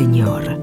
Señor.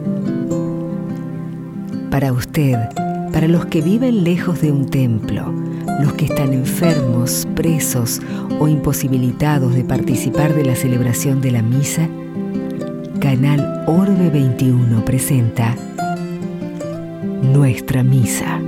Para usted, para los que viven lejos de un templo, los que están enfermos, presos o imposibilitados de participar de la celebración de la misa, Canal Orbe 21 presenta Nuestra Misa.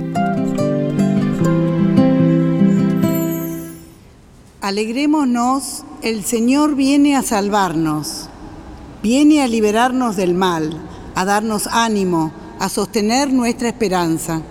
Alegrémonos, el Señor viene a salvarnos, viene a liberarnos del mal, a darnos ánimo, a sostener nuestra esperanza.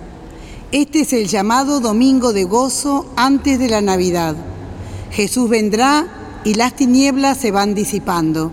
Este es el llamado Domingo de Gozo antes de la Navidad. Jesús vendrá y las tinieblas se van disipando.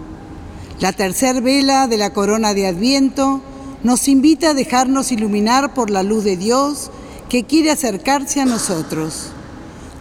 La tercer vela de la corona de Adviento nos invita a dejarnos iluminar por la luz de Dios que quiere acercarse a nosotros.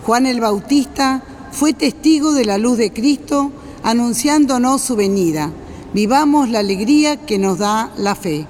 Juan el Bautista fue testigo de la luz de Cristo anunciándonos su venida. Vivamos la alegría que nos da la fe.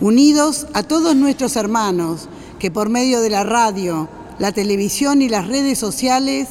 Unidos a todos nuestros hermanos que por medio de la radio, la televisión y las redes sociales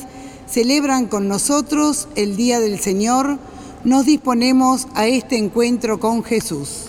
celebran con nosotros el Día del Señor, nos disponemos a este encuentro con Jesús.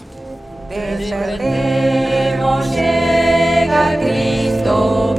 llega Cristo.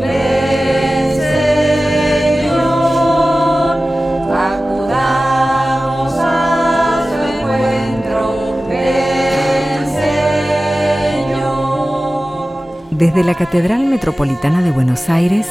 Desde la Catedral Metropolitana de Buenos Aires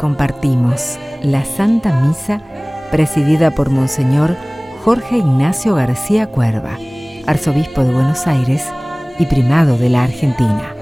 compartimos la Santa Misa presidida por Monseñor Jorge Ignacio García Cuerva, arzobispo de Buenos Aires y primado de la Argentina.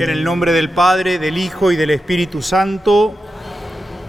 En el nombre del Padre, del Hijo y del Espíritu Santo,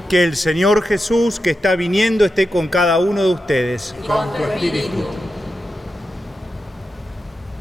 que el Señor Jesús que está viniendo esté con cada uno de ustedes.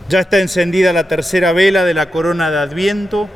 Ya está encendida la tercera vela de la corona de Adviento,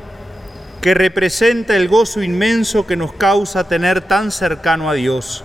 que representa el gozo inmenso que nos causa tener tan cercano a Dios.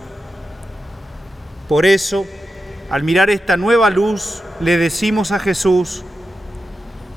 Por eso, al mirar esta nueva luz, le decimos a Jesús,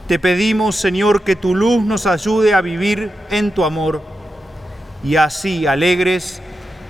te pedimos, Señor, que tu luz nos ayude a vivir en tu amor y así, alegres,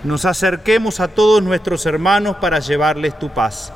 nos acerquemos a todos nuestros hermanos para llevarles tu paz.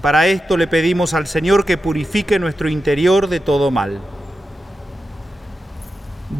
Para esto le pedimos al Señor que purifique nuestro interior de todo mal.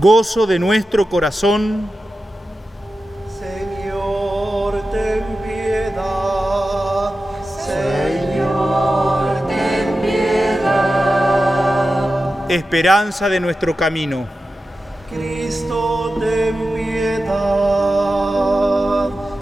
Gozo de nuestro corazón. Señor, ten piedad. Señor, ten piedad. Esperanza de nuestro camino. Cristo, ten piedad.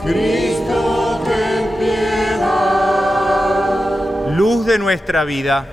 Cristo, ten piedad. Luz de nuestra vida.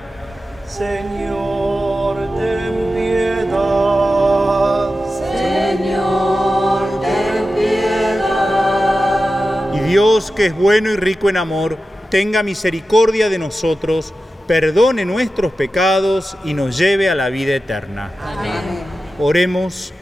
Señor, ten piedad. Señor, ten piedad. Y Dios, que es bueno y rico en amor, tenga misericordia de nosotros, perdone nuestros pecados y nos lleve a la vida eterna. Amén. Oremos.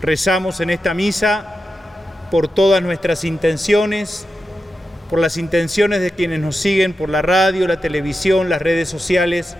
Rezamos en esta misa por todas nuestras intenciones, por las intenciones de quienes nos siguen por la radio, la televisión, las redes sociales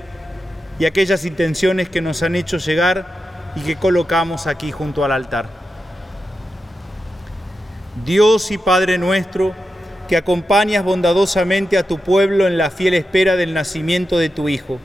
y aquellas intenciones que nos han hecho llegar y que colocamos aquí junto al altar. Dios y Padre nuestro, que acompañas bondadosamente a tu pueblo en la fiel espera del nacimiento de tu Hijo,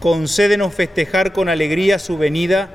concédenos festejar con alegría su venida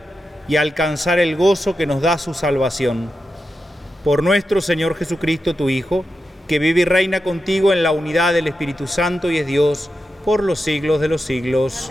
y alcanzar el gozo que nos da su salvación. Por nuestro Señor Jesucristo, tu Hijo, que vive y reina contigo en la unidad del Espíritu Santo y es Dios por los siglos de los siglos.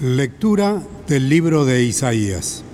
Lectura del libro de Isaías.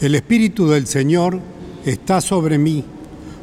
El Espíritu del Señor está sobre mí,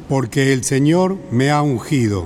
porque el Señor me ha ungido.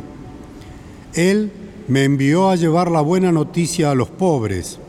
Él me envió a llevar la buena noticia a los pobres,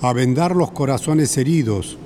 a vendar los corazones heridos,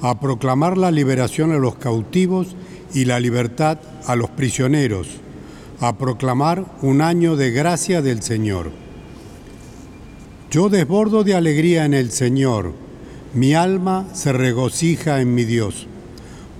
a proclamar la liberación a los cautivos y la libertad a los prisioneros, a proclamar un año de gracia del Señor. Yo desbordo de alegría en el Señor mi alma se regocija en mi Dios,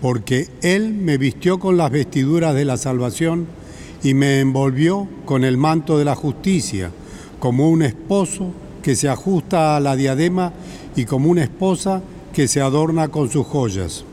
porque Él me vistió con las vestiduras de la salvación y me envolvió con el manto de la justicia, como un esposo que se ajusta a la diadema y como una esposa que se adorna con sus joyas.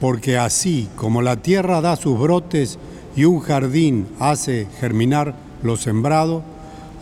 Porque así como la tierra da sus brotes y un jardín hace germinar lo sembrado,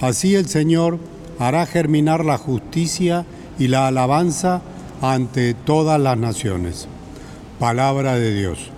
así el Señor hará germinar la justicia y la alabanza ante todas las naciones. Palabra de Dios.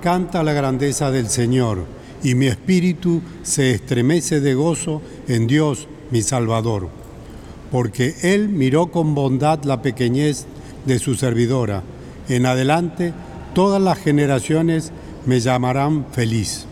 Canta la grandeza del Señor y mi espíritu se estremece de gozo en Dios mi Salvador, porque Él miró con bondad la pequeñez de su servidora. En adelante todas las generaciones me llamarán feliz.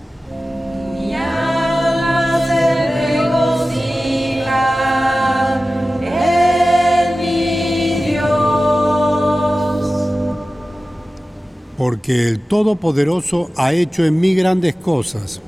Porque el Todopoderoso ha hecho en mí grandes cosas.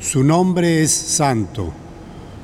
Su nombre es santo.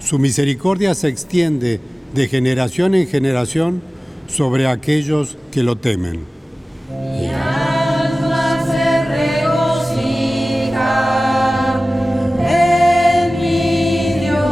Su misericordia se extiende de generación en generación sobre aquellos que lo temen. Mi alma se regocija en mi Dios.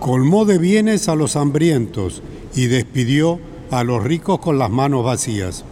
Colmó de bienes a los hambrientos y despidió a los ricos con las manos vacías.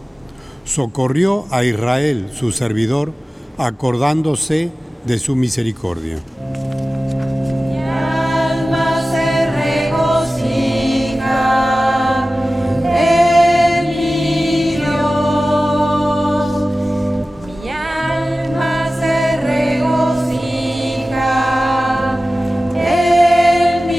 Socorrió a Israel, su servidor, acordándose de su misericordia.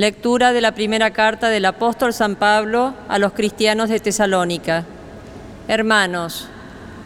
Lectura de la primera carta del apóstol San Pablo a los cristianos de Tesalónica. Hermanos,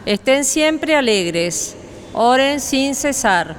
estén siempre alegres, oren sin cesar,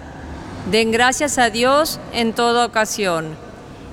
den gracias a Dios en toda ocasión.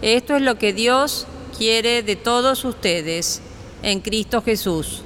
Esto es lo que Dios quiere de todos ustedes en Cristo Jesús.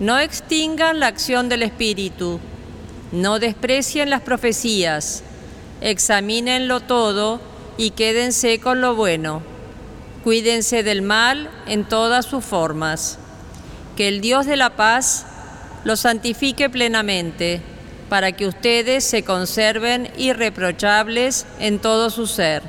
No extingan la acción del Espíritu, no desprecien las profecías, examínenlo todo y quédense con lo bueno. Cuídense del mal en todas sus formas. Que el Dios de la paz los santifique plenamente, para que ustedes se conserven irreprochables en todo su ser,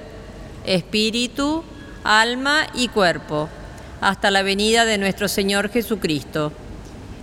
espíritu, alma y cuerpo, hasta la venida de nuestro Señor Jesucristo.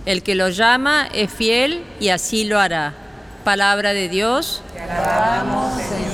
El que lo llama es fiel y así lo hará. Palabra de Dios. Aleluya,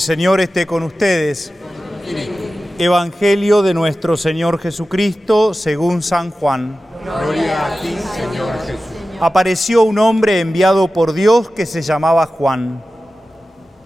El Señor esté con ustedes. Evangelio de nuestro Señor Jesucristo según San Juan. Apareció un hombre enviado por Dios que se llamaba Juan.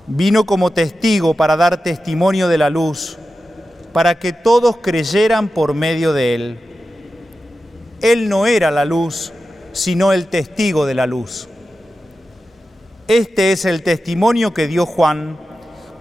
Vino como testigo para dar testimonio de la luz, para que todos creyeran por medio de él. Él no era la luz, sino el testigo de la luz. Este es el testimonio que dio Juan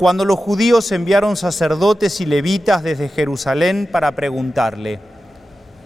cuando los judíos enviaron sacerdotes y levitas desde Jerusalén para preguntarle,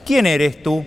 ¿quién eres tú?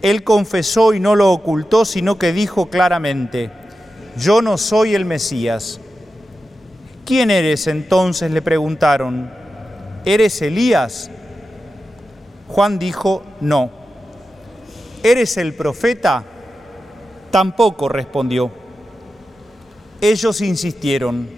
Él confesó y no lo ocultó, sino que dijo claramente, yo no soy el Mesías. ¿Quién eres entonces? le preguntaron. ¿Eres Elías? Juan dijo, no. ¿eres el profeta? Tampoco respondió. Ellos insistieron,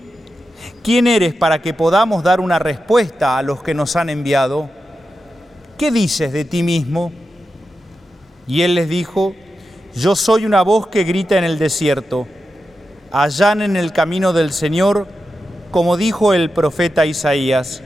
¿quién eres para que podamos dar una respuesta a los que nos han enviado? ¿Qué dices de ti mismo? Y él les dijo, yo soy una voz que grita en el desierto, allán en el camino del Señor, como dijo el profeta Isaías.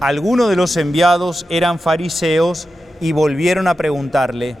Algunos de los enviados eran fariseos y volvieron a preguntarle,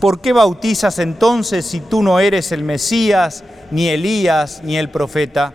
¿por qué bautizas entonces si tú no eres el Mesías, ni Elías, ni el profeta?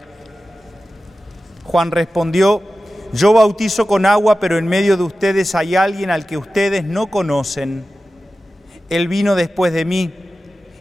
Juan respondió, yo bautizo con agua, pero en medio de ustedes hay alguien al que ustedes no conocen. Él vino después de mí,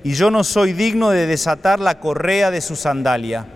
y yo no soy digno de desatar la correa de su sandalia.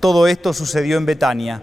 Todo esto sucedió en Betania,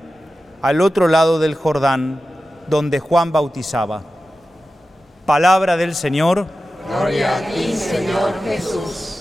al otro lado del Jordán, donde Juan bautizaba. Palabra del Señor. Gloria a ti, Señor Jesús.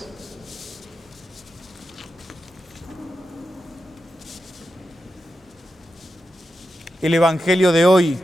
El Evangelio de hoy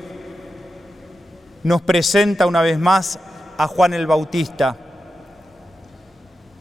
nos presenta una vez más a Juan el Bautista.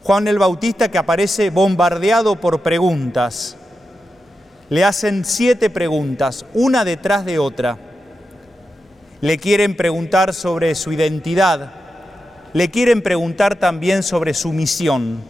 Juan el Bautista que aparece bombardeado por preguntas. Le hacen siete preguntas, una detrás de otra. Le quieren preguntar sobre su identidad, le quieren preguntar también sobre su misión.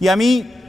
Y a mí,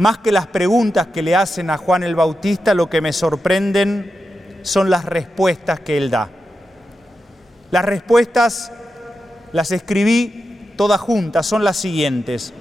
más que las preguntas que le hacen a Juan el Bautista, lo que me sorprenden son las respuestas que él da. Las respuestas las escribí todas juntas, son las siguientes.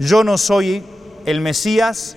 Yo no soy el Mesías,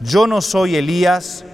yo no soy Elías,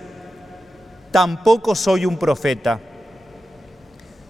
tampoco soy un profeta.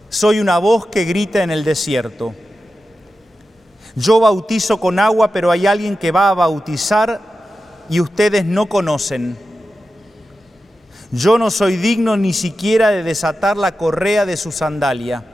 Soy una voz que grita en el desierto. Yo bautizo con agua, pero hay alguien que va a bautizar y ustedes no conocen. Yo no soy digno ni siquiera de desatar la correa de su sandalia.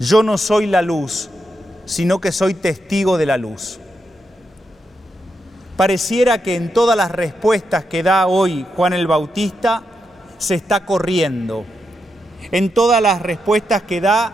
Yo no soy la luz, sino que soy testigo de la luz. Pareciera que en todas las respuestas que da hoy Juan el Bautista se está corriendo. En todas las respuestas que da,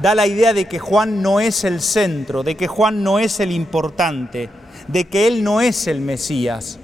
da la idea de que Juan no es el centro, de que Juan no es el importante, de que él no es el Mesías,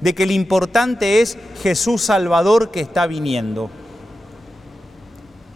de que el importante es Jesús Salvador que está viniendo.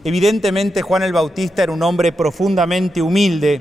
Evidentemente Juan el Bautista era un hombre profundamente humilde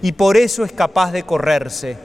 y por eso es capaz de correrse.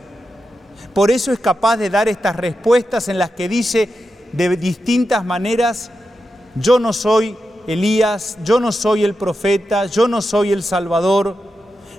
Por eso es capaz de dar estas respuestas en las que dice de distintas maneras, yo no soy Elías, yo no soy el profeta, yo no soy el Salvador,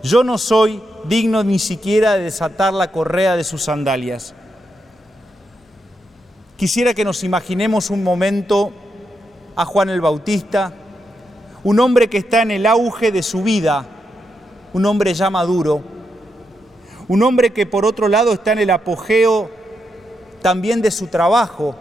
yo no soy digno ni siquiera de desatar la correa de sus sandalias. Quisiera que nos imaginemos un momento a Juan el Bautista, un hombre que está en el auge de su vida, un hombre ya maduro, un hombre que por otro lado está en el apogeo también de su trabajo.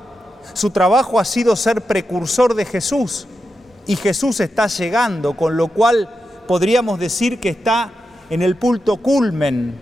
Su trabajo ha sido ser precursor de Jesús y Jesús está llegando, con lo cual podríamos decir que está en el punto culmen,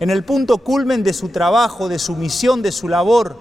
en el punto culmen de su trabajo, de su misión, de su labor.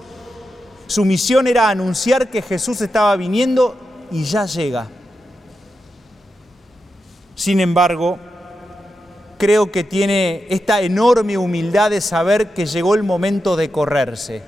Su misión era anunciar que Jesús estaba viniendo y ya llega. Sin embargo, creo que tiene esta enorme humildad de saber que llegó el momento de correrse.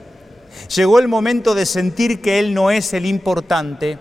Llegó el momento de sentir que Él no es el importante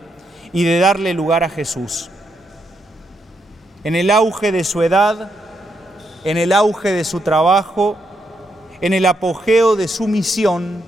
y de darle lugar a Jesús. En el auge de su edad, en el auge de su trabajo, en el apogeo de su misión,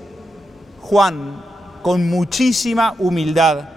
Juan, con muchísima humildad,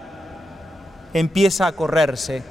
empieza a correrse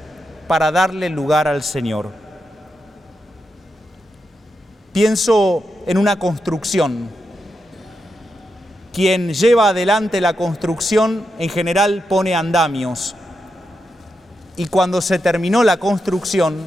para darle lugar al Señor. Pienso en una construcción. Quien lleva adelante la construcción en general pone andamios. Y cuando se terminó la construcción,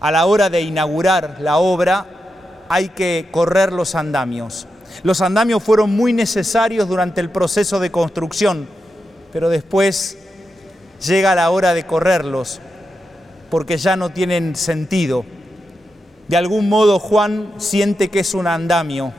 a la hora de inaugurar la obra, hay que correr los andamios. Los andamios fueron muy necesarios durante el proceso de construcción, pero después llega la hora de correrlos, porque ya no tienen sentido. De algún modo Juan siente que es un andamio,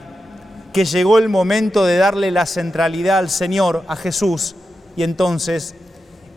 que llegó el momento de darle la centralidad al Señor, a Jesús, y entonces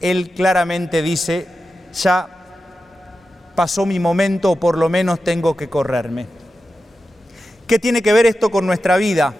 él claramente dice, ya pasó mi momento o por lo menos tengo que correrme. ¿Qué tiene que ver esto con nuestra vida?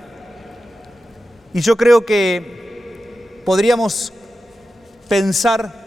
Y yo creo que podríamos pensar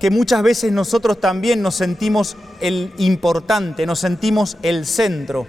que muchas veces nosotros también nos sentimos el importante, nos sentimos el centro.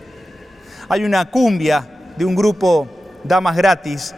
Hay una cumbia de un grupo Damas Gratis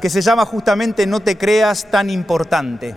que se llama justamente No te creas tan importante.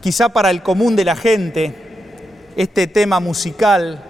Quizá para el común de la gente este tema musical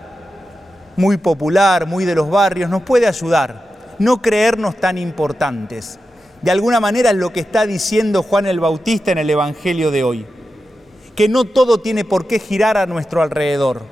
muy popular, muy de los barrios, nos puede ayudar. No creernos tan importantes. De alguna manera es lo que está diciendo Juan el Bautista en el Evangelio de hoy. Que no todo tiene por qué girar a nuestro alrededor.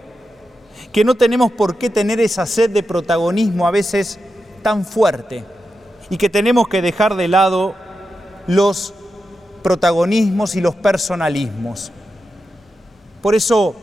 Que no tenemos por qué tener esa sed de protagonismo a veces tan fuerte. Y que tenemos que dejar de lado los protagonismos y los personalismos. Por eso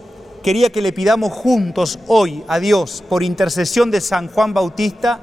quería que le pidamos juntos hoy a Dios, por intercesión de San Juan Bautista,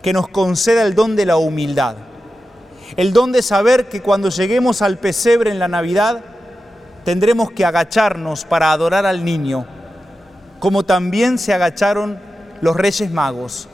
que nos conceda el don de la humildad. El don de saber que cuando lleguemos al pesebre en la Navidad, tendremos que agacharnos para adorar al niño, como también se agacharon los reyes magos,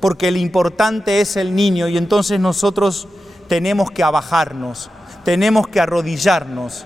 porque el importante es el niño y entonces nosotros tenemos que abajarnos, tenemos que arrodillarnos,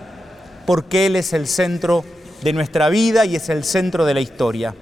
porque Él es el centro de nuestra vida y es el centro de la historia.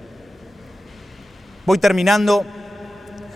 Voy terminando.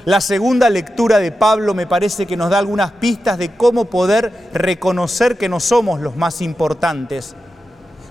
La segunda lectura de Pablo me parece que nos da algunas pistas de cómo poder reconocer que no somos los más importantes,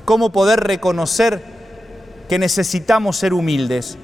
cómo poder reconocer que necesitamos ser humildes.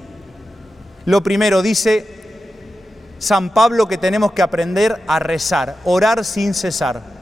Lo primero dice San Pablo que tenemos que aprender a rezar, orar sin cesar.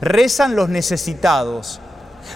Rezan los necesitados,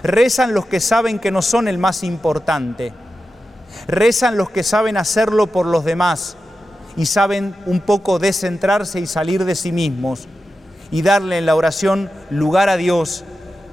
Rezan los que saben que no son el más importante. Rezan los que saben hacerlo por los demás y saben un poco descentrarse y salir de sí mismos y darle en la oración lugar a Dios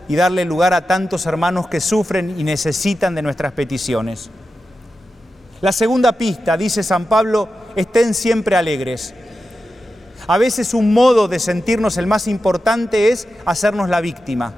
y darle lugar a tantos hermanos que sufren y necesitan de nuestras peticiones. La segunda pista, dice San Pablo, estén siempre alegres. A veces un modo de sentirnos el más importante es hacernos la víctima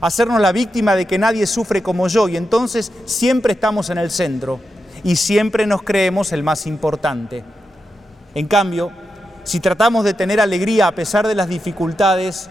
hacernos la víctima de que nadie sufre como yo y entonces siempre estamos en el centro y siempre nos creemos el más importante. En cambio, si tratamos de tener alegría a pesar de las dificultades,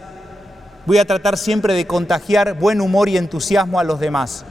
voy a tratar siempre de contagiar buen humor y entusiasmo a los demás.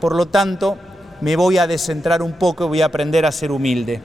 Por lo tanto, me voy a descentrar un poco y voy a aprender a ser humilde.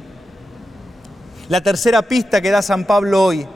La tercera pista que da San Pablo hoy,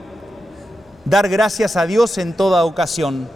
dar gracias a Dios en toda ocasión.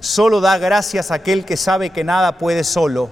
Solo da gracias a aquel que sabe que nada puede solo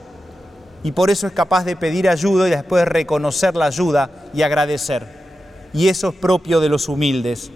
y por eso es capaz de pedir ayuda y después reconocer la ayuda y agradecer. Y eso es propio de los humildes.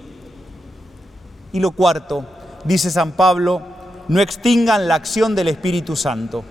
Y lo cuarto, dice San Pablo, no extingan la acción del Espíritu Santo.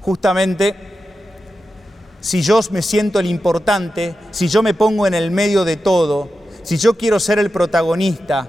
Justamente, si yo me siento el importante, si yo me pongo en el medio de todo, si yo quiero ser el protagonista,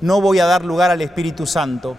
no voy a dar lugar al Espíritu Santo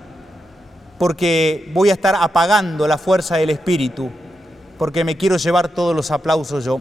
porque voy a estar apagando la fuerza del Espíritu, porque me quiero llevar todos los aplausos yo.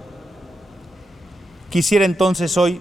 Quisiera entonces hoy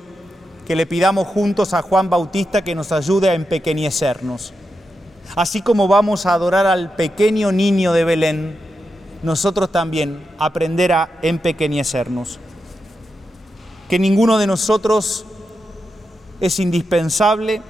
que le pidamos juntos a Juan Bautista que nos ayude a empequeñecernos. Así como vamos a adorar al pequeño niño de Belén, nosotros también aprender a empequeñecernos. Que ninguno de nosotros es indispensable,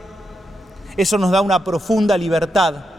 eso nos da una profunda libertad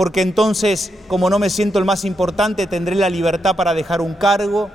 porque entonces, como no me siento el más importante, tendré la libertad para dejar un cargo,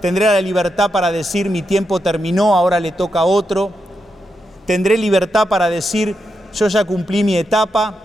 tendré la libertad para decir mi tiempo terminó, ahora le toca a otro, tendré libertad para decir yo ya cumplí mi etapa,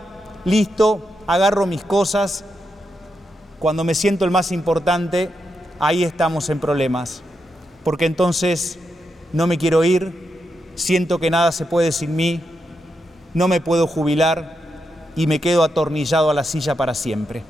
listo, agarro mis cosas. Cuando me siento el más importante, ahí estamos en problemas, porque entonces no me quiero ir, siento que nada se puede sin mí, no me puedo jubilar, y me quedo atornillado a la silla para siempre.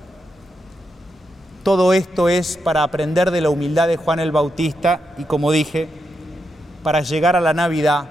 Todo esto es para aprender de la humildad de Juan el Bautista y, como dije, para llegar a la Navidad,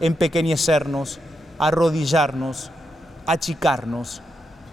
empequeñecernos, arrodillarnos, achicarnos,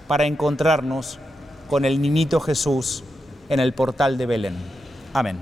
para encontrarnos con el niñito Jesús en el portal de Belén. Amén.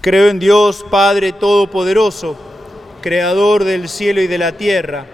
Creo en Dios Padre Todopoderoso, Creador del cielo y de la tierra.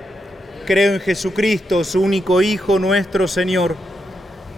Creo en Jesucristo, su único Hijo, nuestro Señor,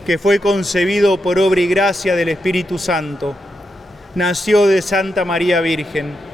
que fue concebido por obra y gracia del Espíritu Santo. Nació de Santa María Virgen,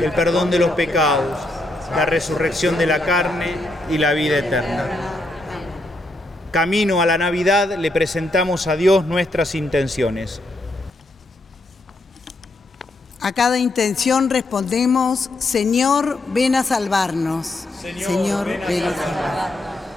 el perdón de los pecados, la resurrección de la carne y la vida eterna. Camino a la Navidad le presentamos a Dios nuestras intenciones. A cada intención respondemos, Señor, ven a salvarnos. Señor, ven a salvarnos.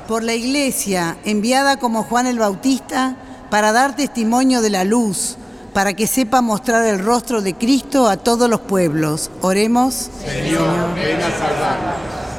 Por la iglesia, enviada como Juan el Bautista, para dar testimonio de la luz, para que sepa mostrar el rostro de Cristo a todos los pueblos. Oremos. Señor, ven a salvarnos.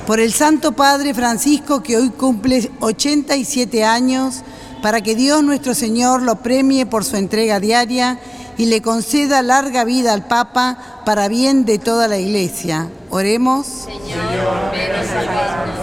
Por el Santo Padre Francisco, que hoy cumple 87 años, para que Dios nuestro Señor lo premie por su entrega diaria y le conceda larga vida al Papa para bien de toda la Iglesia. Oremos. Señor, ven a salvarnos.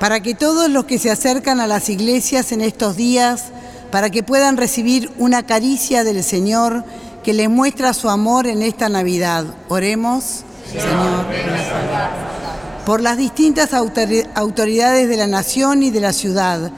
Para que todos los que se acercan a las iglesias en estos días, para que puedan recibir una caricia del Señor que les muestra su amor en esta Navidad. Oremos. Señor, ven a. Por las distintas autori- autoridades de la nación y de la ciudad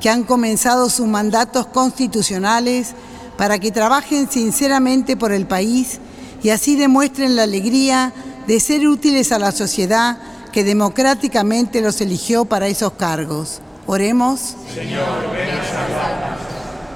que han comenzado sus mandatos constitucionales para que trabajen sinceramente por el país y así demuestren la alegría de ser útiles a la sociedad que democráticamente los eligió para esos cargos. Oremos.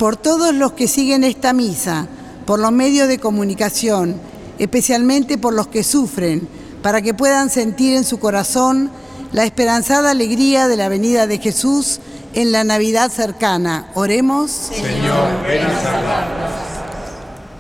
Por todos los que siguen esta misa, por los medios de comunicación, especialmente por los que sufren, para que puedan sentir en su corazón la esperanzada alegría de la venida de Jesús en la Navidad cercana. Oremos. Señor, ven a salvarnos.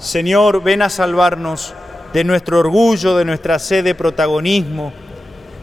Señor, ven a salvarnos de nuestro orgullo, de nuestra sed de protagonismo.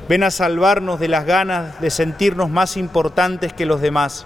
Ven a salvarnos de las ganas de sentirnos más importantes que los demás.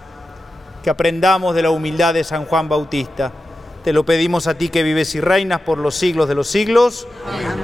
Que aprendamos de la humildad de San Juan Bautista. Te lo pedimos a ti que vives y reinas por los siglos de los siglos. Señor,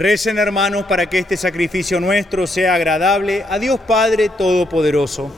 Recen hermanos para que este sacrificio nuestro sea agradable a Dios Padre Todopoderoso.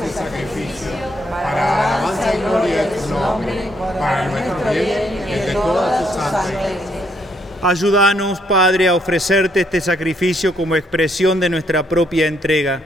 este sacrificio para alabanza y gloria de tu nombre, para nuestro bien y el de toda tu santa iglesia. Ayúdanos, Padre, a ofrecerte este sacrificio como expresión de nuestra propia entrega,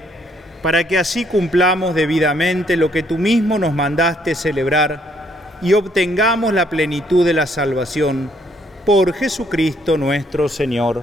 para que así cumplamos debidamente lo que tú mismo nos mandaste celebrar y obtengamos la plenitud de la salvación por Jesucristo nuestro Señor.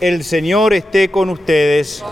El Señor esté con ustedes.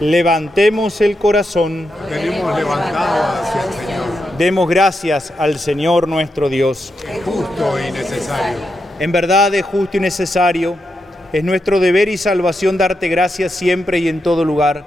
Levantemos el corazón. Tenemos levantado hacia el Señor, Demos gracias al Señor nuestro Dios. justo y necesario. En verdad es justo y necesario, es nuestro deber y salvación darte gracias siempre y en todo lugar,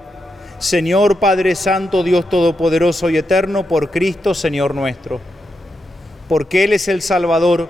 Señor Padre Santo, Dios Todopoderoso y Eterno, por Cristo, Señor nuestro. Porque Él es el Salvador,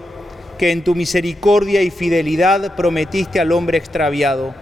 que en tu misericordia y fidelidad prometiste al hombre extraviado,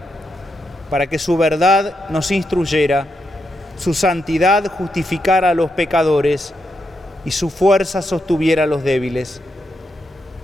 para que su verdad nos instruyera, su santidad justificara a los pecadores y su fuerza sostuviera a los débiles.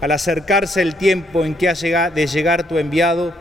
Al acercarse el tiempo en que ha de llegar tu enviado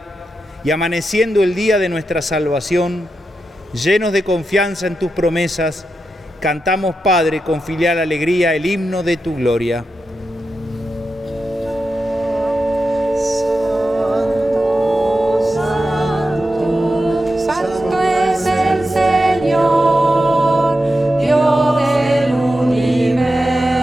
y amaneciendo el día de nuestra salvación, llenos de confianza en tus promesas, cantamos, Padre, con filial alegría el himno de tu gloria.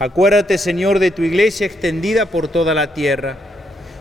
Acuérdate, Señor, de tu iglesia extendida por toda la tierra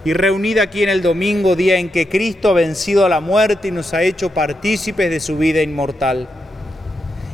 y reunida aquí en el domingo, día en que Cristo ha vencido a la muerte y nos ha hecho partícipes de su vida inmortal.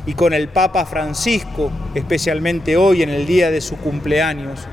Y con el Papa Francisco, especialmente hoy en el día de su cumpleaños,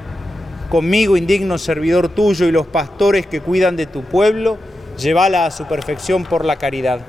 conmigo, indigno servidor tuyo, y los pastores que cuidan de tu pueblo, llévala a su perfección por la caridad.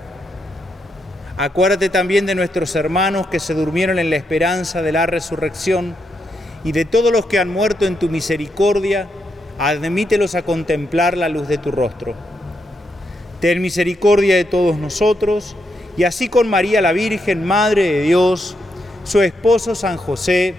Acuérdate también de nuestros hermanos que se durmieron en la esperanza de la resurrección y de todos los que han muerto en tu misericordia, admítelos a contemplar la luz de tu rostro. Ten misericordia de todos nosotros, y así con María la Virgen, Madre de Dios, su esposo San José,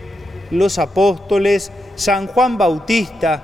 los apóstoles, San Juan Bautista,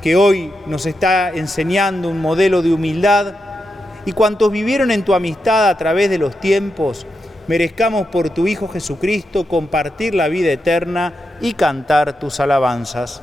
que hoy nos está enseñando un modelo de humildad, y cuantos vivieron en tu amistad a través de los tiempos, merezcamos por tu Hijo Jesucristo compartir la vida eterna y cantar tus alabanzas.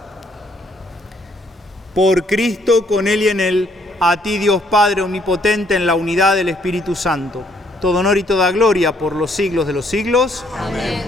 Por Cristo, con Él y en Él, a ti Dios Padre Omnipotente en la unidad del Espíritu Santo, todo honor y toda gloria por los siglos de los siglos. Amén.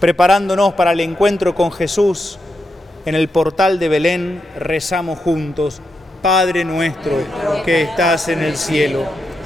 Preparándonos para el encuentro con Jesús en el portal de Belén, rezamos juntos, Padre nuestro que estás en el cielo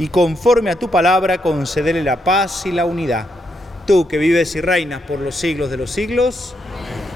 Y conforme a tu palabra, concederle la paz y la unidad. Tú que vives y reinas por los siglos de los siglos,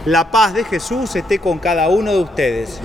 la paz de Jesús esté con cada uno de ustedes.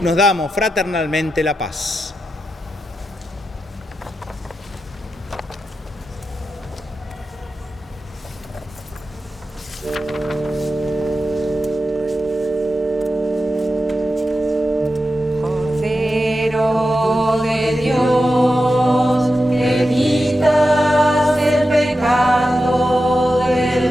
Nos damos fraternalmente la paz.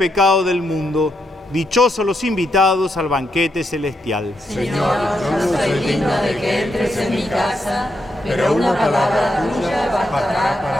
Pecado del mundo. Dichosos los invitados al banquete celestial. Señor, no soy digna de que entres en mi casa, pero una palabra tuya bastará para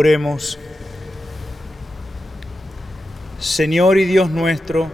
Oremos. Señor y Dios nuestro,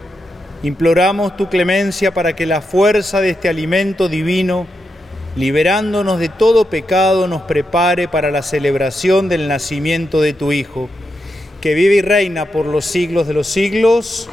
imploramos tu clemencia para que la fuerza de este alimento divino, liberándonos de todo pecado, nos prepare para la celebración del nacimiento de tu Hijo, que vive y reina por los siglos de los siglos.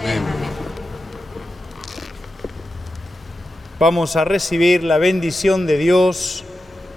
Vamos a recibir la bendición de Dios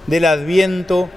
del Adviento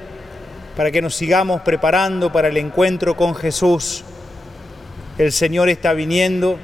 para que nos sigamos preparando para el encuentro con Jesús. El Señor está viniendo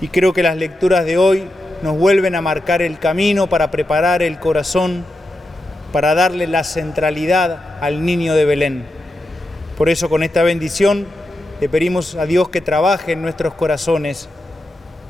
y creo que las lecturas de hoy nos vuelven a marcar el camino para preparar el corazón, para darle la centralidad al niño de Belén. Por eso con esta bendición le pedimos a Dios que trabaje en nuestros corazones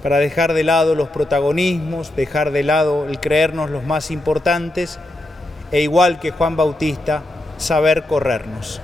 para dejar de lado los protagonismos, dejar de lado el creernos los más importantes e igual que Juan Bautista, saber corrernos.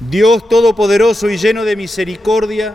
Dios Todopoderoso y lleno de misericordia,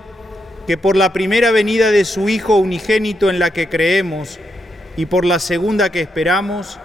que por la primera venida de su Hijo unigénito en la que creemos y por la segunda que esperamos,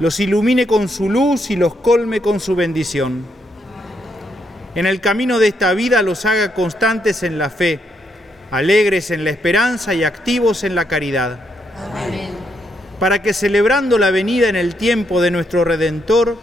los ilumine con su luz y los colme con su bendición. En el camino de esta vida los haga constantes en la fe, alegres en la esperanza y activos en la caridad. Para que celebrando la venida en el tiempo de nuestro Redentor,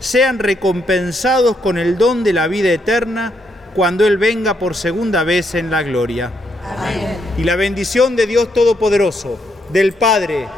sean recompensados con el don de la vida eterna cuando Él venga por segunda vez en la gloria. Y la bendición de Dios Todopoderoso, del Padre,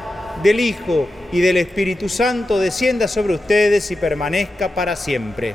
del Hijo y del Espíritu Santo descienda sobre ustedes y permanezca para siempre.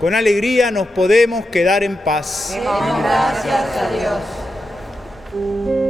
Con alegría nos podemos quedar en paz. Gracias a Dios.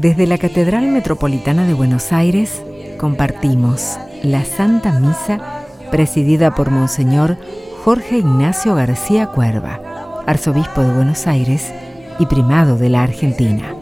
Desde la Catedral Metropolitana de Buenos Aires compartimos la Santa Misa presidida por Monseñor Jorge Ignacio García Cuerva, arzobispo de Buenos Aires y primado de la Argentina.